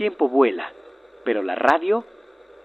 tiempo vuela, pero la radio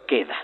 queda.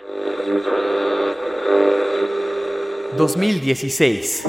2016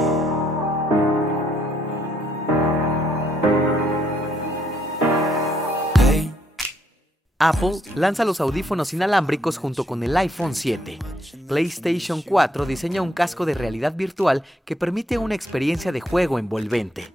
Apple lanza los audífonos inalámbricos junto con el iPhone 7. PlayStation 4 diseña un casco de realidad virtual que permite una experiencia de juego envolvente.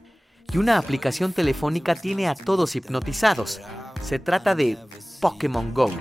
Y una aplicación telefónica tiene a todos hipnotizados. Se trata de Pokémon Go.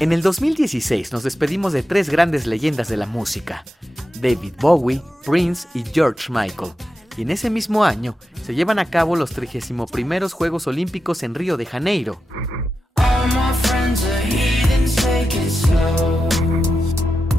En el 2016 nos despedimos de tres grandes leyendas de la música. David Bowie, Prince y George Michael. Y en ese mismo año se llevan a cabo los 31 Juegos Olímpicos en Río de Janeiro.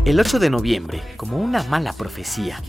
El 8 de noviembre, como una mala profecía,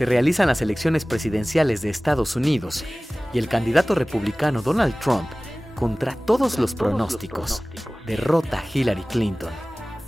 se realizan las elecciones presidenciales de Estados Unidos y el candidato republicano Donald Trump, contra todos los pronósticos, derrota a Hillary Clinton.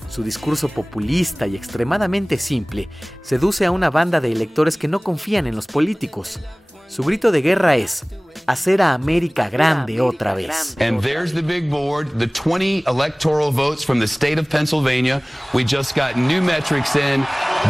Su discurso populista y extremadamente simple seduce a una banda de electores que no confían en los políticos. Su grito de guerra es hacer a América grande otra vez. And there's the big board, the 20 electoral votes from the state of Pennsylvania. We just got new metrics in.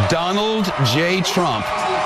Donald J. Trump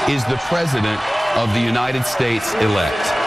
is the president of the United States elect.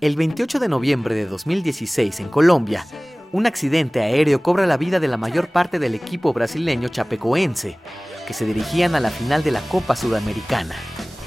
El 28 de noviembre de 2016 en Colombia, un accidente aéreo cobra la vida de la mayor parte del equipo brasileño chapecoense, que se dirigían a la final de la Copa Sudamericana.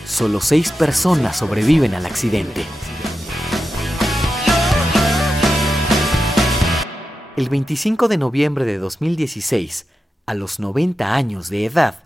Solo seis personas sobreviven al accidente. El 25 de noviembre de 2016, a los 90 años de edad,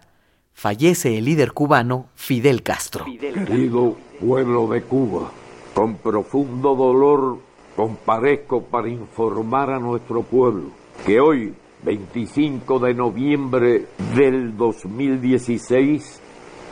fallece el líder cubano Fidel Castro. Querido pueblo de Cuba, con profundo dolor comparezco para informar a nuestro pueblo que hoy, 25 de noviembre del 2016,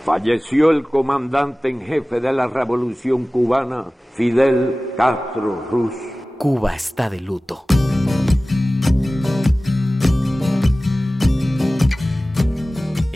falleció el comandante en jefe de la Revolución cubana, Fidel Castro Ruz. Cuba está de luto.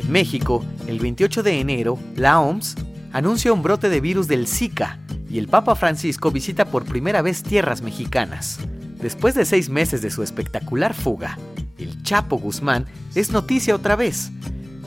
México, el 28 de enero, la OMS anuncia un brote de virus del Zika y el Papa Francisco visita por primera vez tierras mexicanas. Después de seis meses de su espectacular fuga, el Chapo Guzmán es noticia otra vez.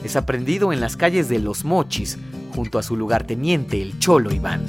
Es aprendido en las calles de Los Mochis, junto a su lugarteniente, el Cholo Iván.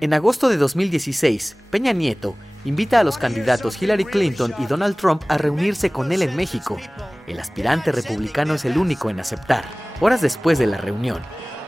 En agosto de 2016, Peña Nieto invita a los candidatos Hillary Clinton y Donald Trump a reunirse con él en México. El aspirante republicano es el único en aceptar. Horas después de la reunión,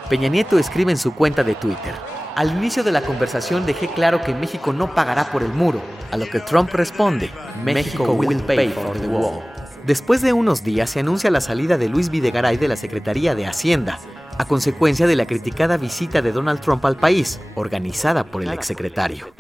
Peña Nieto escribe en su cuenta de Twitter, al inicio de la conversación dejé claro que México no pagará por el muro, a lo que Trump responde, México will pay for the wall. Después de unos días se anuncia la salida de Luis Videgaray de la Secretaría de Hacienda, a consecuencia de la criticada visita de Donald Trump al país, organizada por el exsecretario.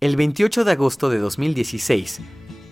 El 28 de agosto de 2016,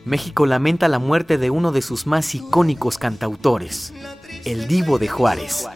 México lamenta la muerte de uno de sus más icónicos cantautores, el Divo de Juárez,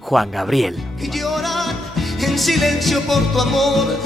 Juan Gabriel. en silencio por tu amor.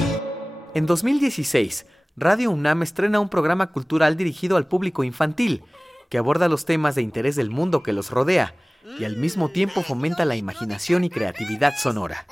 En 2016, Radio UNAM estrena un programa cultural dirigido al público infantil, que aborda los temas de interés del mundo que los rodea y al mismo tiempo fomenta la imaginación y creatividad sonora.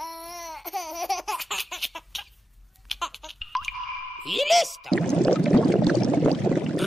Y listo.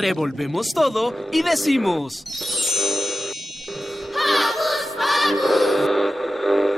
Revolvemos todo y decimos...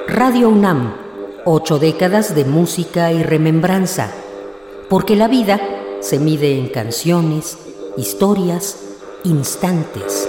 Radio UNAM, ocho décadas de música y remembranza, porque la vida se mide en canciones, historias, instantes.